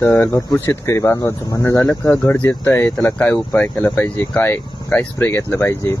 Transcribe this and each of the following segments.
तर भरपूर शेतकरी बांधवांचं म्हणणं झालं का घड जिरत आहे त्याला काय उपाय केला पाहिजे काय काय स्प्रे घेतलं पाहिजे?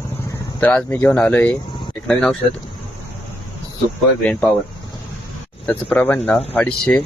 तर आज मी घेऊन आलोय एक नवीन औषध सुपर ग्रेन पॉवर त्याचं प्रमाण ना अडीचशे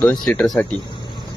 दोनशे लिटरसाठी.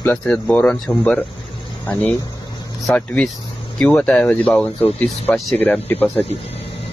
प्लस त्याच्यात बोरॉन शंभर आणि साठ वीस किंवा त्याऐवजी बावन्न चौतीस पाचशे ग्रॅम टिपासाठी.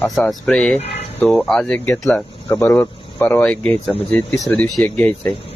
असा स्प्रे आहे. तो आज एक घेतला का बरोबर परवा एक घ्यायचा म्हणजे तिसऱ्या दिवशी एक घ्यायचा आहे.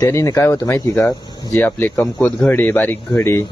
त्याने काय होतं माहिती का? जे आपले कमकोत घडे बारीक घडे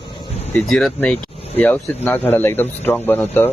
ते जिरत नाही. हे औषध ना घडाला एकदम स्ट्रॉंग बनवतं.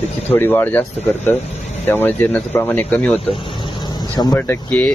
त्याची थोडी वाढ जास्त करतं. त्यामुळे जीर्णाचं प्रमाण हे कमी होतं. शंभर टक्के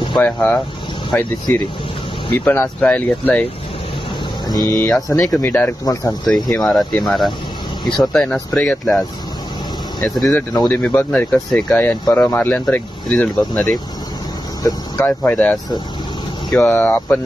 उपाय हा फायदेशीर आहे. मी पण आज ट्रायल घेतला आहे आणि असं नाही का मी डायरेक्ट तुम्हाला सांगतोय हे मारा ते मारा. मी स्वतः आहे ना स्प्रे घेतलाय आज. याचा रिझल्ट आहे ना उद्या मी बघणार आहे कसं आहे काय आणि परवा मारल्यानंतर एक रिझल्ट बघणार आहे. तर काय फायदा आहे असं? किंवा आपण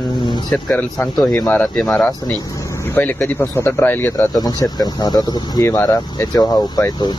शेतकऱ्याला सांगतो हे मारा ते मारा असं नाही. की पहिले कधी पण स्वतः ट्रायल घेत राहतो मग शेतकऱ्याला सांगत राहतो हे मारा याच्यावर हा उपाय तो.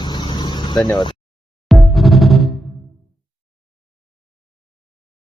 धन्यवाद.